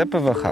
Це ПВХ.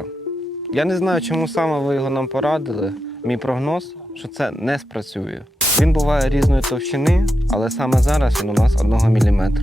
Я не знаю, чому саме ви його нам порадили. Мій прогноз, що це не спрацює. Він буває різної товщини, але саме зараз він у нас 1 мм.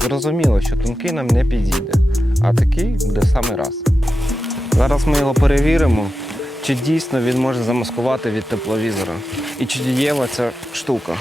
Зрозуміло, що тонкий нам не підійде, а такий буде в самий раз. Зараз ми його перевіримо, чи дійсно він може замаскувати від тепловізора. І чи дієва ця штука.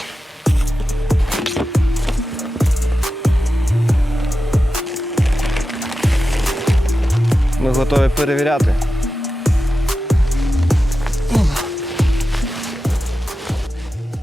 Ми готові перевіряти.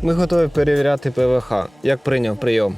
Ми готові перевіряти ПВХ. Як прийняв прийом?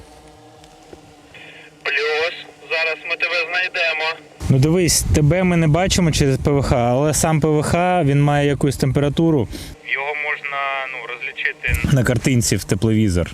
Плюс, зараз ми тебе знайдемо. Ну дивись, тебе ми не бачимо через ПВХ, але сам ПВХ він має якусь температуру Його можна ну, розлічити. на картинці в тепловізор.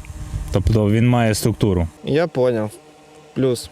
Тобто він має структуру. Я поняв. Плюс.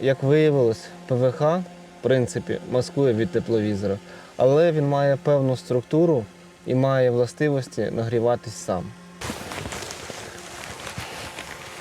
Як виявилось, ПВХ, в принципі, маскує від тепловізора, але він має певну структуру і має властивості нагріватись сам.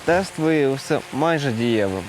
Тест виявився майже дієвим.